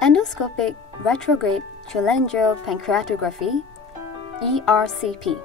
Endoscopic retrograde cholangiopancreatography ERCP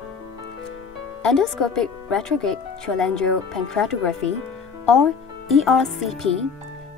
Endoscopic retrograde cholangiopancreatography or ERCP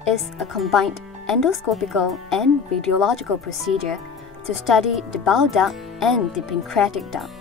is a combined endoscopical and radiological procedure to study the bile duct and the pancreatic duct.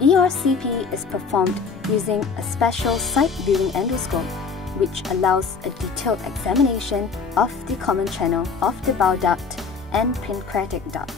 ERCP is performed using a special side-viewing endoscope which allows a detailed examination of the common channel of the bile duct and pancreatic duct,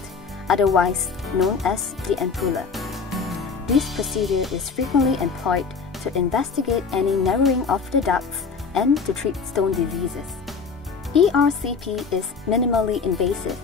otherwise known as the ampulla. This procedure is frequently employed to investigate any narrowing of the ducts and to treat stone diseases. ERCP is minimally invasive.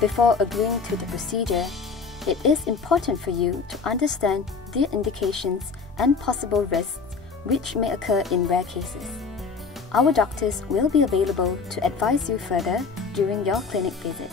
Before agreeing to the procedure, it is important for you to understand the indications and possible risks which may occur in rare cases. Our doctors will be available to advise you further during your clinic visit.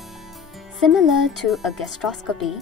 Similar to a gastroscopy,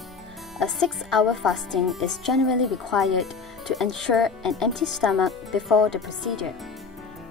a 6 hour fasting is generally required to ensure an empty stomach before the procedure.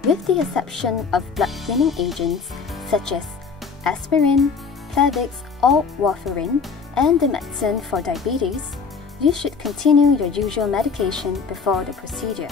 With the exception of blood thinning agents such as aspirin, Plavix, or warfarin, and the medicine for diabetes, you should continue your usual medication before the procedure.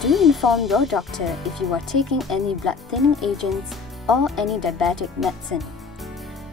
Do inform your doctor if you are taking any blood thinning agents or any diabetic medicine.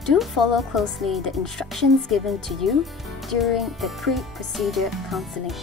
Do follow closely the instructions given to you during the pre-procedure counseling.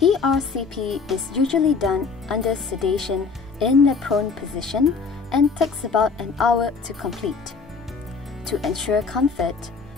ERCP is usually done under sedation in the prone position and takes about an hour to complete. To ensure comfort,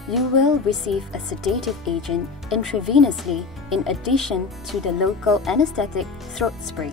you will receive a sedative agent intravenously in addition to the local anesthetic throat spray.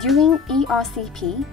During ERCP,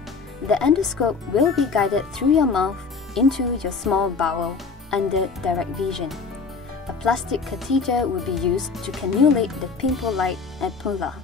the endoscope will be guided through your mouth into your small bowel under direct vision. A plastic catheter will be used to cannulate the pimple-like ampulla.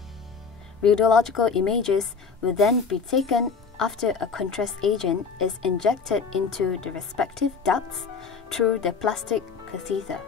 Radiological images will then be taken after a contrast agent is injected into the respective ducts through the plastic catheter.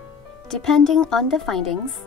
Depending on the findings,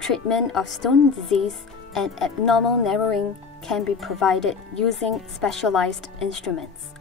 treatment of stone disease and abnormal narrowing can be provided using specialized instruments.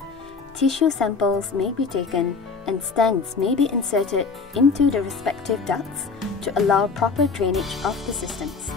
Tissue samples may be taken and stents may be inserted into the respective ducts to allow proper drainage of the systems.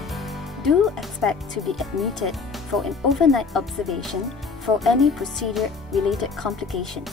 Do expect to be admitted for an overnight observation for any procedure-related complications.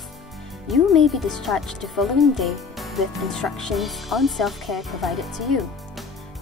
You may be discharged the following day with instructions on self-care provided to you.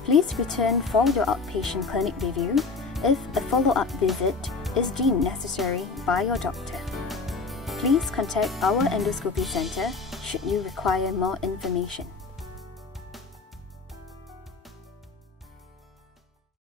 Please return for your outpatient clinic review if a follow-up visit is deemed necessary by your doctor please contact our endoscopy center should you require more information.